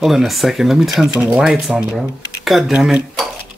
Hold on a second. Let me turn some lights on, bro. God damn it.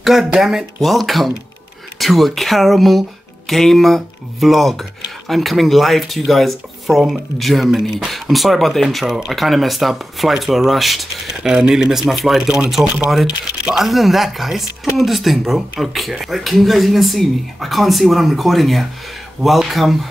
God damn it. Welcome to a Caramel Gamer vlog. I'm coming live to you guys from Germany. I'm sorry about the intro. I kind of messed up. Flights were rushed. Uh, nearly missed my flight. Don't want to talk about it. But other than that, guys, wrong with this thing, bro? Okay. Like, can you guys even see me? I can't see what I'm recording here. Welcome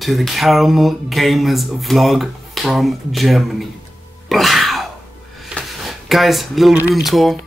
to the Caramel Gamers vlog from Germany. Wow. Guys, little room tour.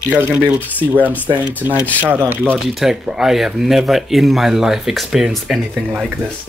You guys are gonna be able to see where I'm staying tonight. Shout out Logitech, bro. I have never in my life experienced anything like this.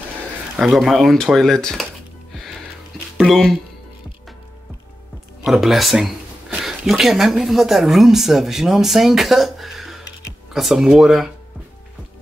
I've got my own toilet. Bloom. What a blessing. Look here, man, we even got that room service, you know what I'm saying? got some water.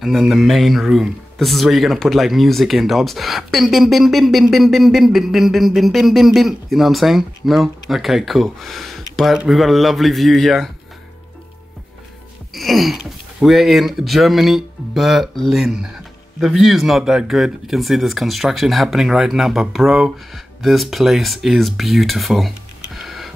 And then the main room. This is where you're gonna put like music in, Dobbs. Bim bim bim bim bim bim bim bim bim bim bim bim bim bim bim. You know what I'm saying? No? Okay, cool. But we've got a lovely view here. We're in Germany, Berlin. The view's not that good. You can see there's construction happening right now, but bro, this place is beautiful.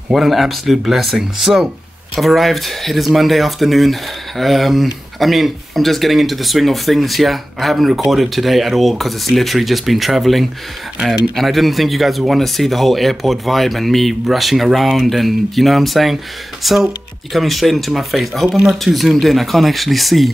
What an absolute blessing. So, I've arrived. It is Monday afternoon. Um, I mean, I'm just getting into the swing of things here. I haven't recorded today at all because it's literally just been traveling. Um, and I didn't think you guys would want to see the whole airport vibe and me rushing around and you know what I'm saying? So, you're coming straight into my face. I hope I'm not too zoomed in. I can't actually see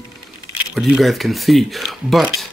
what you guys can see. But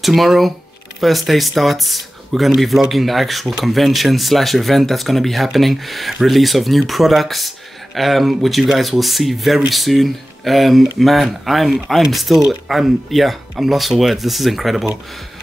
tomorrow, first day starts. We're going to be vlogging the actual convention slash event that's going to be happening. Release of new products, um, which you guys will see very soon. Um, man, I'm I'm still I'm yeah I'm lost for words. This is incredible.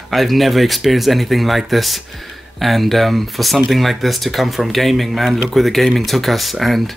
I've never experienced anything like this, and um, for something like this to come from gaming, man, look where the gaming took us, and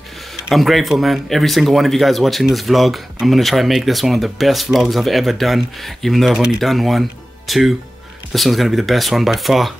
I'm grateful, man. Every single one of you guys watching this vlog, I'm gonna try and make this one of the best vlogs I've ever done, even though I've only done one, two. This one's gonna be the best one by far.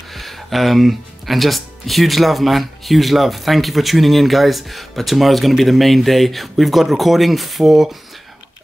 Um, and just huge love, man. Huge love. Thank you for tuning in, guys. But tomorrow's gonna be the main day. We've got recording for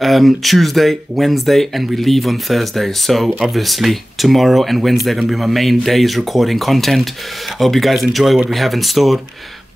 um, Tuesday, Wednesday, and we leave on Thursday. So obviously tomorrow and Wednesday are gonna be my main days recording content. I hope you guys enjoy what we have in store.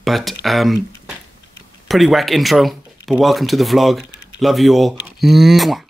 But um, pretty whack intro, but welcome to the vlog. Love you all. Mwah.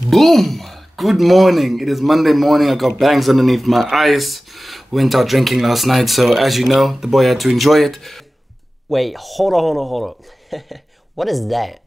Boom! Good morning. It is Monday morning. I got bangs underneath my eyes. Went out drinking last night, so as you know, the boy had to enjoy it. Wait, hold on, hold on, hold on. what is that?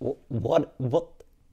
Wh- What, what?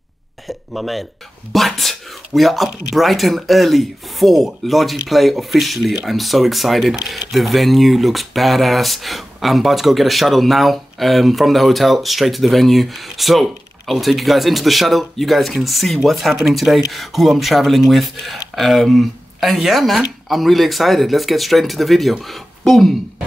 My man. But we are up bright and early for Logiplay officially. I'm so excited. The venue looks badass. I'm about to go get a shuttle now um, from the hotel straight to the venue. So I will take you guys into the shuttle. You guys can see what's happening today, who I'm traveling with. Um, and yeah, man, I'm really excited. Let's get straight into the video. Boom!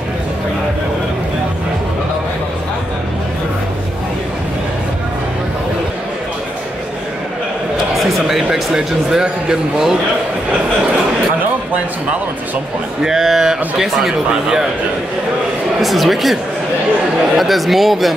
Apex Legends there. I can get involved. I know I'm playing some Valorant at some point. Yeah, I'm guessing it'll be, Friday, yeah. This is wicked. And there's more of them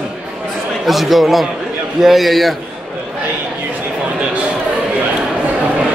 as you go along. Yeah, yeah, yeah.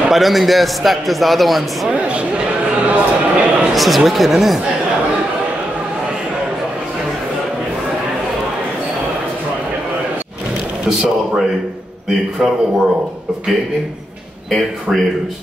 But I don't think they're stacked as the other ones. This is wicked, isn't it? to celebrate the incredible world of gaming and creators.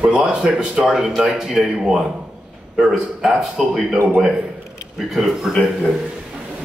When Logitech was started in 1981, there was absolutely no way we could have predicted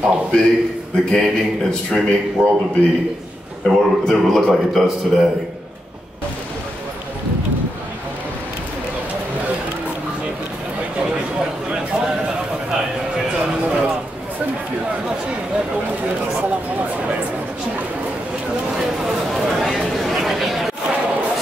how big the gaming and streaming world would be and what it would it would look like it does today.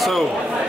So,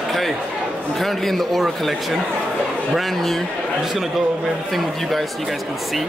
okay, I'm currently in the Aurora collection, brand new. I'm just gonna go over everything with you guys so you guys can see.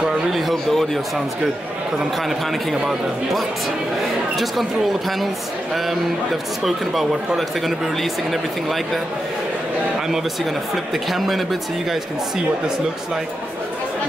But I really hope the audio sounds good because I'm kind of panicking about that. But just gone through all the panels. Um, they've spoken about what products they're gonna be releasing and everything like that. I'm obviously gonna flip the camera in a bit so you guys can see what this looks like.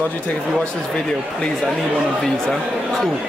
Logitech, if you watch this video, please, I need one of these, huh? Cool.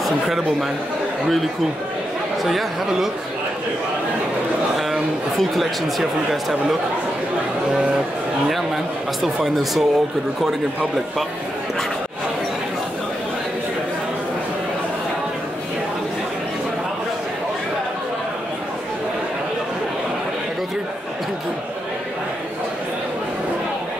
It's incredible, man. Really cool. So yeah, have a look. Um, the full collection's here for you guys to have a look. Uh, Yeah, man. I still find this so awkward recording in public, but. I go through. Thank you.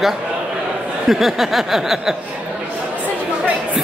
Fellow vlogger. Send you my rates.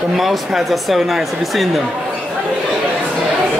The mouse pads are so nice. Have you seen them?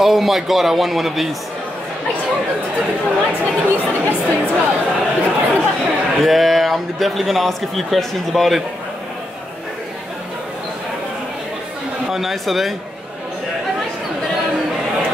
Oh my god, I want one of these. I told them to do the lights, but then you said it yesterday as well. We can put it in the background. Yeah, I'm definitely gonna ask a few questions about it. How nice are they? I like them, but um,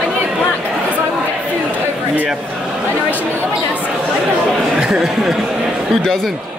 I need it black because I will get food over it. Yep. I know I shouldn't eat on my desk. Who doesn't?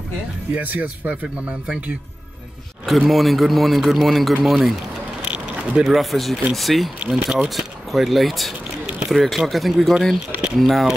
He okay? Yes, yes, perfect, my man. Thank you. Good morning, good morning, good morning, good morning. A bit rough as you can see. Went out quite late. Three o'clock, I think we got in. Now,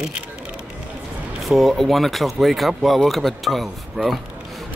for a one o'clock wake up. Well, I woke up at 12, bro.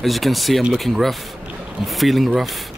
As you can see, I'm looking rough. I'm feeling rough.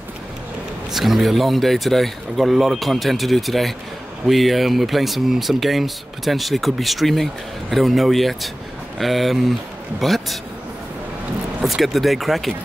It's gonna be a long day today. I've got a lot of content to do today. We um, we're playing some some games. Potentially could be streaming. I don't know yet. Um, but let's get the day cracking.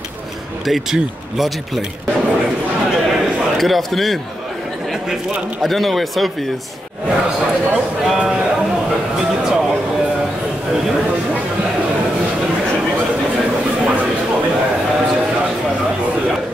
Day two, Logi Play. Good afternoon. I don't know where Sophie is.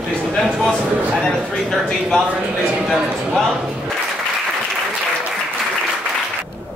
Please come down to us, and then at 3.13 Valorant, please come down to us as well.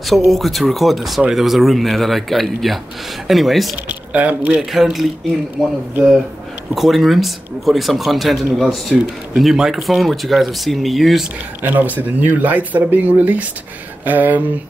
So awkward to record this. Sorry, there was a room there that I, I yeah. Anyways, um, we are currently in one of the recording rooms, recording some content in regards to the new microphone, which you guys have seen me use, and obviously the new lights that are being released. Um,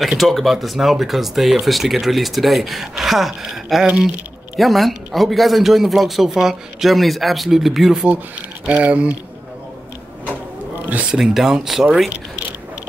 I can talk about this now because they officially get released today. Ha! Um, yeah, man. I hope you guys are enjoying the vlog so far. Germany is absolutely beautiful. Um, just sitting down. Sorry.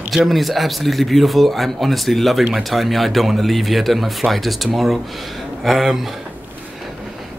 Germany is absolutely beautiful. I'm honestly loving my time here. I don't want to leave yet, and my flight is tomorrow. Um,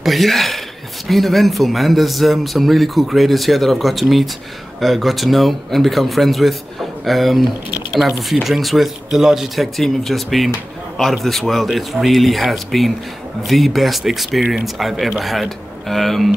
but yeah, it's been eventful, man. There's um, some really cool creators here that I've got to meet, uh, got to know, and become friends with, um, and have a few drinks with. The Logitech team have just been out of this world. It really has been the best experience I've ever had. Um,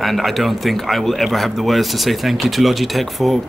and I don't think I will ever have the words to say thank you to Logitech for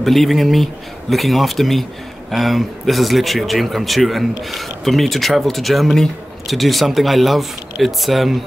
believing in me, looking after me. Um, this is literally a dream come true, and for me to travel to Germany to do something I love, it's um,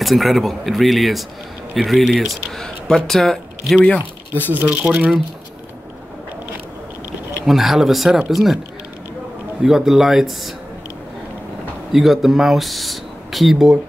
it's incredible. It really is. It really is. But uh, here we are. This is the recording room. One hell of a setup, isn't it? You got the lights. You got the mouse, keyboard,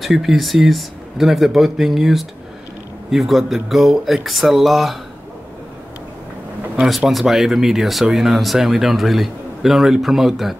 two PCs. I don't know if they're both being used. You've got the Go XLR. Not sponsored by Ava Media, so you know what I'm saying we don't really we don't really promote that.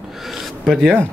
But yeah.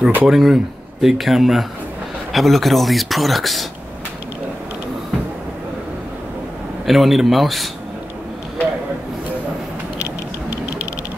The recording room, big camera. Have a look at all these products. Anyone need a mouse?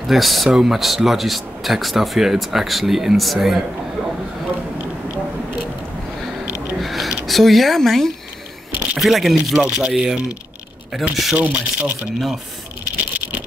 There's so much Logitech stuff here, it's actually insane. So yeah, man. I feel like in these vlogs I um I don't show myself enough,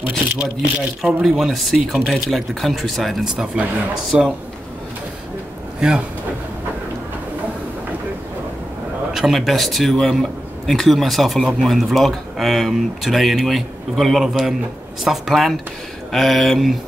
which is what you guys probably want to see compared to like the countryside and stuff like that. So yeah. try my best to um, include myself a lot more in the vlog um, today. Anyway, we've got a lot of um, stuff planned. Um,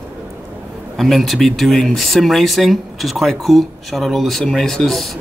I'm meant to be doing sim racing, which is quite cool. Shout out all the sim racers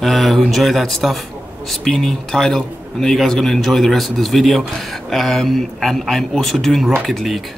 uh, who enjoy that stuff. Speeny, Tidal. I know you guys are going to enjoy the rest of this video. Um, and I'm also doing Rocket League.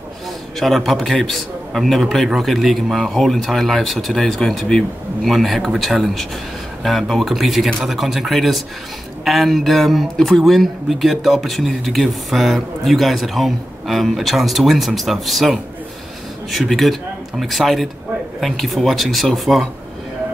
Shout out Papa Capes. I've never played Rocket League in my whole entire life, so today is going to be one heck of a challenge. Uh, but we'll compete against other content creators. And um, if we win, we get the opportunity to give uh, you guys at home um, a chance to win some stuff. So, should be good. I'm excited. Thank you for watching so far.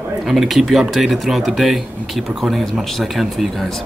I'm going to keep you updated throughout the day and keep recording as much as I can for you guys.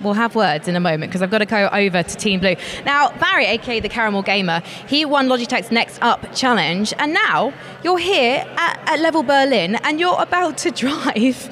We'll have words in a moment because I've got to go over to Team Blue. Now, Barry, aka the Caramel Gamer, he won Logitech's Next Up challenge, and now you're here at, at Level Berlin and you're about to drive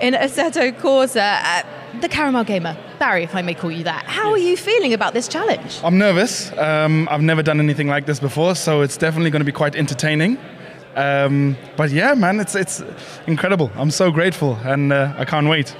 in Assetto Corsa. The Caramel Gamer, Barry, if I may call you that. How are you feeling about this challenge? I'm nervous. Um, I've never done anything like this before, so it's definitely going to be quite entertaining. Um, but yeah, man, it's it's incredible. I'm so grateful, and uh, I can't wait.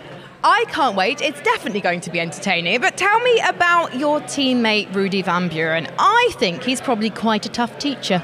I can't wait. It's definitely going to be entertaining. But tell me about your teammate, Rudy Van Buren. I think he's probably quite a tough teacher.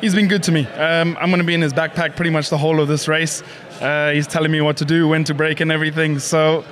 He's been good to me. Um, I'm going to be in his backpack pretty much the whole of this race. Uh, he's telling me what to do, when to brake, and everything. So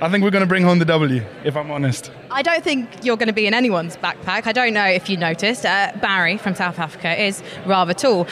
I think we're going to bring home the W, if I'm honest. I don't think you're going to be in anyone's backpack. I don't know if you noticed. Uh, Barry from South Africa is rather tall.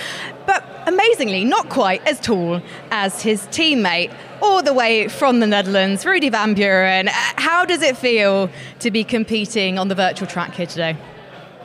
But amazingly, not quite as tall as his teammate, all the way from the Netherlands, Rudy Van Buren. Uh, How does it feel to be competing on the virtual track here today?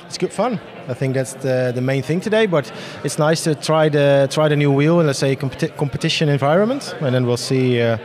It's good fun. I think that's the, the main thing today. But it's nice to try the try the new wheel in let's say competi- competition environment, and then we'll see uh,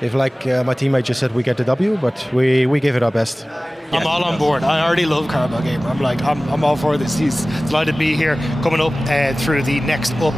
if, like uh, my teammate just said, we get the W. But we, we give it our best. I'm all on board. I already love Caramel Gamer. I'm like, I'm, I'm all for this. He's delighted to be here, coming up uh, through the next up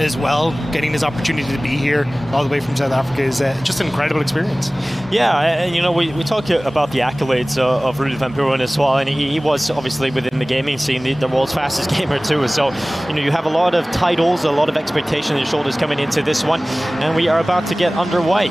as well. Getting this opportunity to be here all the way from South Africa is uh, just an incredible experience. Yeah, and you know, we, we talk about the accolades uh, of Rudy Van Buren as well, and he, he was obviously within the gaming scene the, the world's fastest gamer too. So, you know, you have a lot of titles, a lot of expectation on your shoulders coming into this one, and we are about to get underway.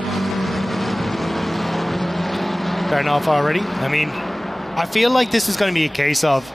Starting off already. I mean, I feel like this is going to be a case of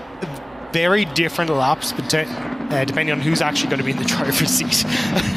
very different laps, uh, depending on who's actually going to be in the driver's seat.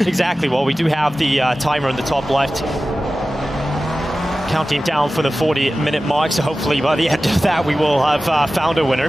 exactly. Well, we do have the uh, timer in the top left. Counting down for the 40 minute mark, so hopefully by the end of that we will have uh, found a winner.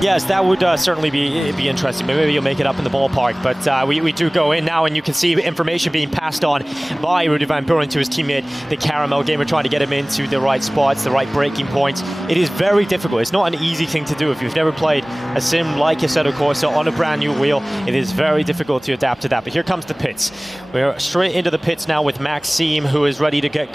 Yes, that would uh, certainly be be interesting. Maybe you'll make it up in the ballpark. But uh, we, we do go in now, and you can see information being passed on by Rudy Van Buren to his teammate, the Caramel Gamer, trying to get him into the right spots, the right braking points. It is very difficult. It's not an easy thing to do. If you've never played a sim like Assetto Corsa on a brand new wheel, it is very difficult to adapt to that. But here comes the pits. We're straight into the pits now with Maxime, who is ready to get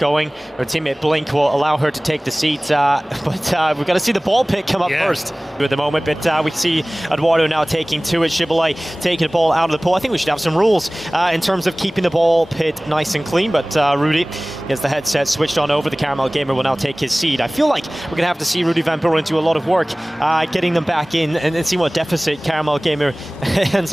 going. Her teammate Blink will allow her to take the seat. Uh, but uh, we've got to see the ball pit come up Yeah. first at the moment. Uh, we see Eduardo now taking to it. Shibboleth taking the ball out of the pole. I think we should have some rules uh, in terms of keeping the ball pit nice and clean. But uh, Rudy gets the headset switched on over. The Caramel Gamer will now take his seat. I feel like we're going to have to see Rudy Van Buren do a lot of work uh, getting them back in and, and see what deficit Caramel Gamer ends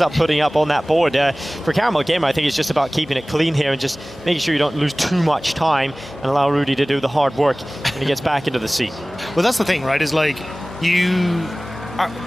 up putting up on that board. Uh, for Caramel Gamer, I think it's just about keeping it clean here and just making sure you don't lose too much time and allow Rudy to do the hard work when he gets back into the seat. Well, that's the thing, right? Is like you.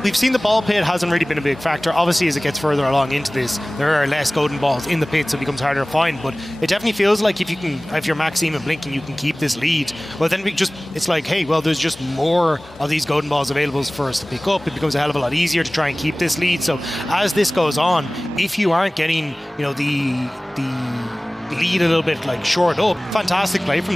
We've seen the ball pit hasn't really been a big factor. Obviously, as it gets further along into this, there are less golden balls in the pit, so it becomes harder to find. But it definitely feels like if you can, if you're Maxime and Blink and you can keep this lead, well, then we just it's like, hey, well, there's just more of these golden balls available for us to pick up. It becomes a hell of a lot easier to try and keep this lead. So as this goes on, if you aren't getting, you know, the the lead a little bit like short up. Fantastic play from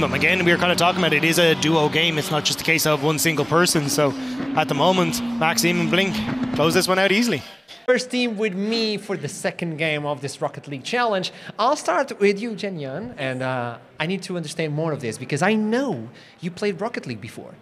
them. Again, we were kind of talking about it is a duo game. It's not just a case of one single person. So at the moment, Maxime and Blink close this one out easily. First team with me for the second game of this Rocket League challenge. I'll start with you, Jen Jenyan, and uh, I need to understand more of this because I know you played Rocket League before.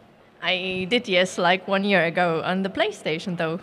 I did, yes, like one year ago on the PlayStation, though.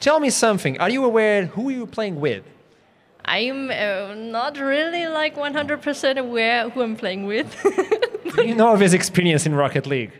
Tell me something. Are you aware who you were playing with? I'm uh, not really like 100% aware who I'm playing with. Do you know of his experience in Rocket League?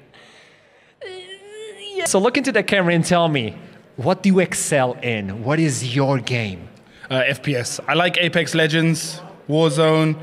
So look into the camera and tell me, what do you excel in? What is your game? Uh, FPS. I like Apex Legends, Warzone.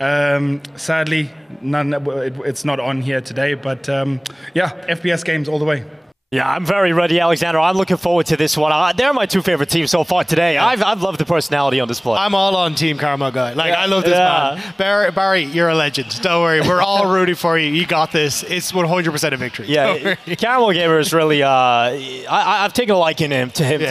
Um, sadly, none. It, it's not on here today, but um, yeah, FPS games all the way. Yeah, I'm very ready, Alexander. I'm looking forward to this one. Uh, they're my two favorite teams so far today. I've, I've loved the personality on display. I'm all on Team Karma guy. Like Yeah. I love this Yeah. man. Barry, Barry, you're a legend. Don't worry, we're all rooting for you. You got this. It's 100% a victory. Yeah. Caramel Gamer is really. Uh, I, I- I've taken a liking to him, to him Yeah.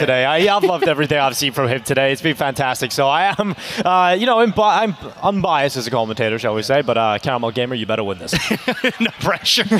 today. I, I've loved everything I've seen from him today. It's been fantastic. So I am, uh, you know, I'm, I'm unbiased as a commentator, shall we say? But uh, Caramel Gamer, you better win this. no pressure.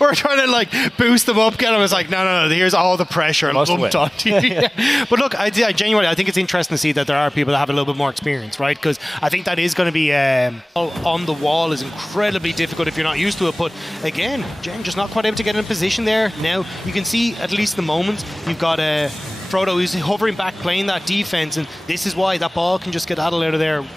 We're trying to like boost them up, them. It's like, no, no, no. Here's all the pressure Must lumped win. onto you. Yeah. But look, I, I genuinely, I think it's interesting to see that there are people that have a little bit more experience, right? Because I think that is going to be um, on the wall is incredibly difficult if you're not used to it. But again, Jen just not quite able to get in a position there. Now you can see at least the moment you've got a. Frodo who's hovering back, playing that defense, and this is why that ball can just get out of there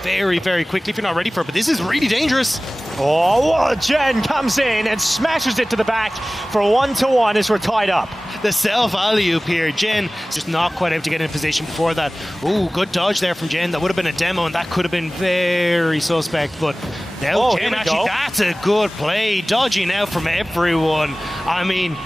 very, very quickly if you're not ready for it. But this is really dangerous. Oh, what? Jen comes in and smashes it to the back for one to one as we're tied up. The self alley oop here. Jen just not quite able to get in position before that. Ooh, good dodge there from Jen. That would have been a demo, and that could have been very suspect. But now Oh, Jen actually, go. that's a good play. Dodging out from everyone. I mean,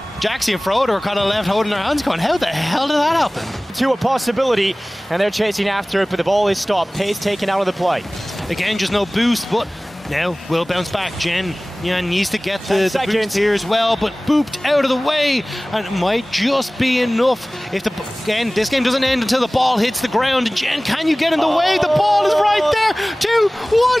Jaxie and Frodo are kind of left holding their hands, going, "How the hell did that happen?" To a possibility, and they're chasing after it, but the ball is stopped. Pace taken out of the play. Again, just no boost, but now will bounce back. Jen yeah, needs to get the, the boost here as well, but booped out of the way, and it might just be enough. If the again, this game doesn't end until the ball hits the ground. Jen, can you get in the way? The ball is right there. Two, one,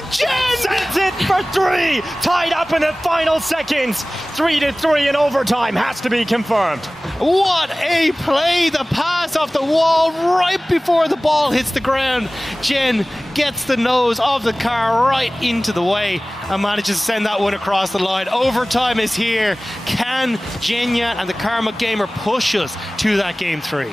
Jen sends it for three. Tied up in the final seconds. Three to three in overtime has to be confirmed. What a play! The pass off the wall right before the ball hits the ground. Jen gets the nose of the car right into the way and manages to send that one across the line. Overtime is here. Can Jenya and the Karma Gamer push us to that game three?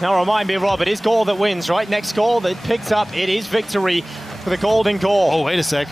Now remind me, Rob, it is goal that wins, right? Next goal that picks up, it is victory for the golden goal. Oh, wait a sec.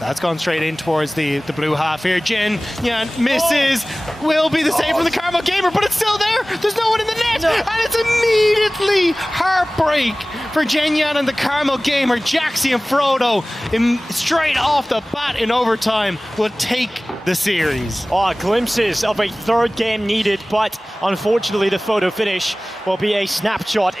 That's gone straight in towards the, the blue half here. Jin, yeah, misses. Oh! Will be the save from the oh, Karma Gamer, but it's still there. There's no one in the net. And it's immediately heartbreak for Jen Yan and the Karma Gamer. Jaxie and Frodo, im- straight off the bat in overtime, will take the series. Oh, glimpses of a third game needed, but unfortunately the photo finish will be a snapshot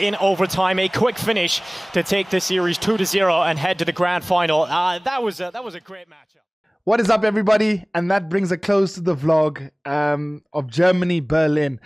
in overtime, a quick finish to take the series 2 to 0 and head to the grand final. Uh, that was a, that was a great matchup. What is up, everybody? And that brings a close to the vlog um, of Germany, Berlin.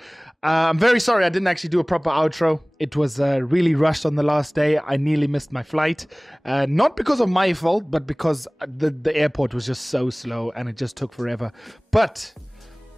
Uh, I'm very sorry I didn't actually do a proper outro. It was uh, really rushed on the last day. I nearly missed my flight. Uh, not because of my fault, but because the, the airport was just so slow and it just took forever. But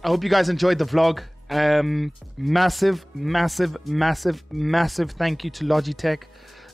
I hope you guys enjoyed the vlog. Um, massive, massive, massive, massive thank you to Logitech.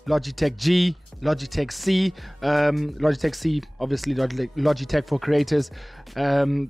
Logitech G, Logitech C, um, Logitech C, obviously Logitech, for creators. Um,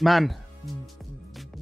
man,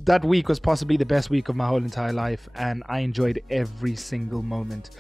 that week was possibly the best week of my whole entire life, and I enjoyed every single moment.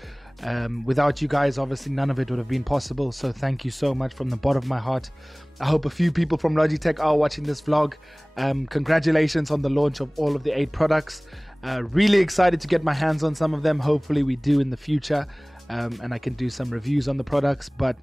Um, without you guys, obviously, none of it would have been possible. So, thank you so much from the bottom of my heart. I hope a few people from Logitech are watching this vlog. Um, congratulations on the launch of all of the eight products. Uh, really excited to get my hands on some of them. Hopefully, we do in the future, um, and I can do some reviews on the products. But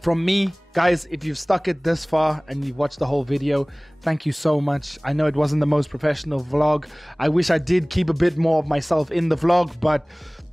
from me, guys, if you've stuck it this far and you've watched the whole video, thank you so much. I know it wasn't the most professional vlog. I wish I did keep a bit more of myself in the vlog, but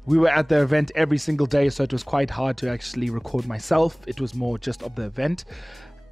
we were at the event every single day, so it was quite hard to actually record myself. It was more just of the event.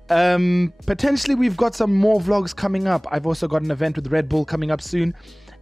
Um, potentially, we've got some more vlogs coming up. I've also got an event with Red Bull coming up soon,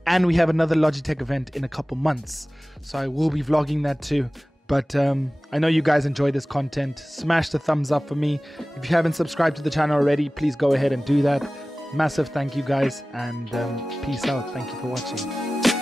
and we have another Logitech event in a couple months. So I will be vlogging that too. But um, I know you guys enjoy this content. Smash the thumbs up for me. If you haven't subscribed to the channel already, please go ahead and do that. Massive thank you guys, and um, peace out. Thank you for watching.